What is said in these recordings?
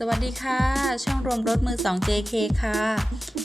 สวัสดีค่ะ ช่องรวมรถมือ 2 JK ค่ะ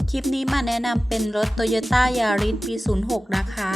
คลิปนี้มาแนะนำเป็นรถ Toyota Yaris ปี 06 นะคะ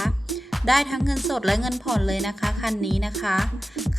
ได้ทั้งเงินสดและเงินผ่อนเลยนะคะ คันนี้นะคะ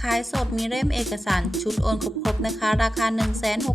ขายสดมีเล่มเอกสารชุดโอนครบๆนะคะ ราคา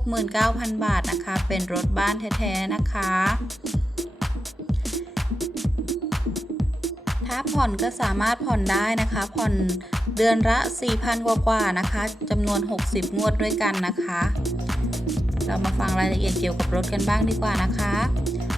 169,000 บาทนะคะ เป็นรถบ้านแท้ๆนะคะ ถ้าผ่อนก็สามารถผ่อนได้นะคะ ผ่อนเดือนละ 4,000 กว่าๆนะคะจำนวน 60 งวดด้วยกันนะคะ เรามาฟังรายละเอียดเกี่ยวกับรถกันบ้างดีกว่านะคะ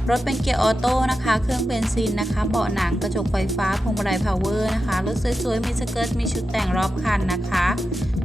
รถเป็นเกียร์ออโต้นะคะ เครื่องเบนซินนะคะ เบาะหนังกระจกไฟฟ้าพวงมาลัยพาวเวอร์นะคะ รถสวยๆ มีสเกิร์ต มีชุดแต่งรอบคันนะคะ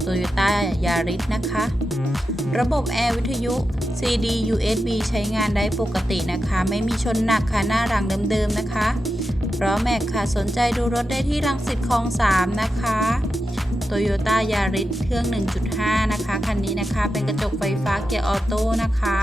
Toyota Yaris นะคะ ระบบแอร์วิทยุ CD USB ใช้งานได้ปกตินะคะ ไม่มีชนหนักค่ะหน้าหลังเดิมๆนะคะล้อแม็กค่ะ สนใจดูรถได้ที่รังสิตคลอง 3 นะคะ Toyota Yaris เครื่อง 1.5 นะคะ คันนี้นะคะเป็นกระจกไฟฟ้าเกียร์ออโต้นะคะ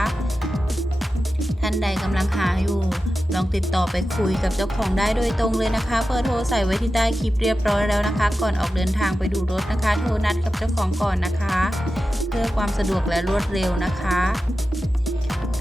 ท่านใดกำลังหาอยู่ ลองติดต่อไปคุยกับเจ้าของได้โดยตรงเลยนะคะเบอร์โทรใส่ไว้ที่ใต้คลิปเรียบร้อยแล้วนะคะ ก่อนออกเดินทางไปดูรถนะคะ โทรนัดกับเจ้าของก่อนนะคะ เพื่อความสะดวกและรวดเร็วนะคะ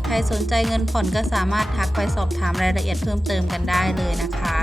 ใครสนใจเงินผ่อนก็สามารถทักไปสอบถามรายละเอียดเพิ่มเติมกันได้เลยนะคะ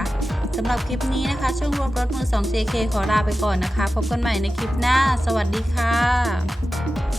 สำหรับคลิปนี้นะคะ ช่วงรวมรถมือ 2 JK ขอลาไปก่อนนะคะ พบกันใหม่ในคลิปหน้า สวัสดีค่ะ